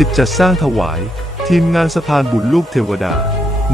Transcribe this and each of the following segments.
สิทธิ์จัดสร้างถวาย ทีมงานสะพานบุญลูกเทวดา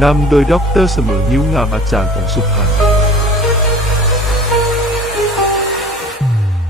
นำโดยด็อกเตอร์เสมอนิ้วงามอาจารย์ของสุพรรณ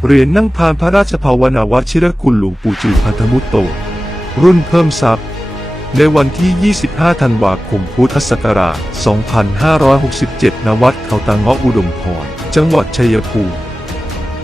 เหรียญนั่งพานพระราชภาวนาวชิรคุณหลวงปู่จือพันธมุตโต รุ่นเพิ่มทรัพย์ ในวันที่ 25 ธันวาคม พุทธศักราช 2567 ณ วัดเขาตังเงาะอุดมพร จังหวัดชัยภูมิ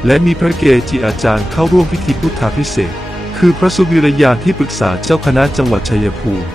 และมีพระเกจิอาจารย์เข้าร่วมพิธีพุทธาพิเศษ คือพระสุวิรยาที่ปรึกษาเจ้าคณะจังหวัดชัยภูมิ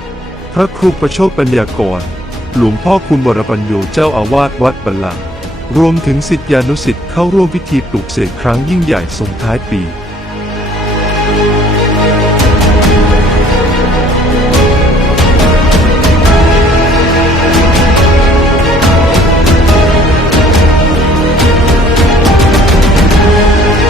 พระครูประโชคปัญญากร หลวงพ่อคุณบรปัญโยเจ้าอาวาสวัดบัลลังรวมถึงสิทธิานุสิทธิ์เข้าร่วมพิธีปลุกเสกครั้งยิ่งใหญ่ส่งท้ายปี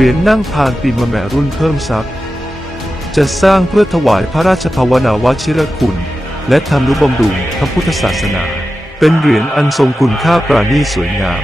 รียญนั่งพานปีมะแม่รุ่นเพิ่มทรัพย์จะสร้างเพื่อถวายพระราชภาวนาวชิรคุณ และทำนุบำรุงพระพุทธศาสนา เป็นเหรียญอันทรงคุณค่าปราณีสวยงาม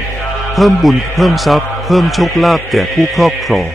เพิ่มบุญเพิ่มทรัพย์ เพิ่มโชคลาภแก่ผู้ครอบครอง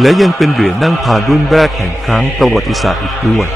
และยังเป็นเหรียญนั่งพานรุ่นแรกแห่งครั้งประวัติศาสตร์อีกด้วย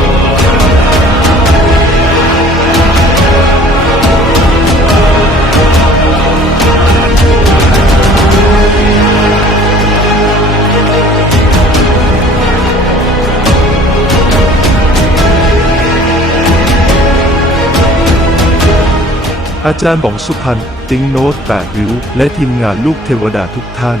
อาจารย์บองสุพรรณติงโนตแปดริ้ว และทีมงานลูกเทวดาทุกท่าน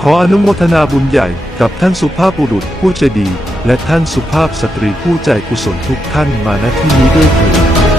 ขออนุโมทนาบุญใหญ่กับท่านสุภาพบุรุษผู้ใจดี และท่านสุภาพสตรีผู้ใจกุศลทุกท่านมาณที่นี้ด้วยเถิด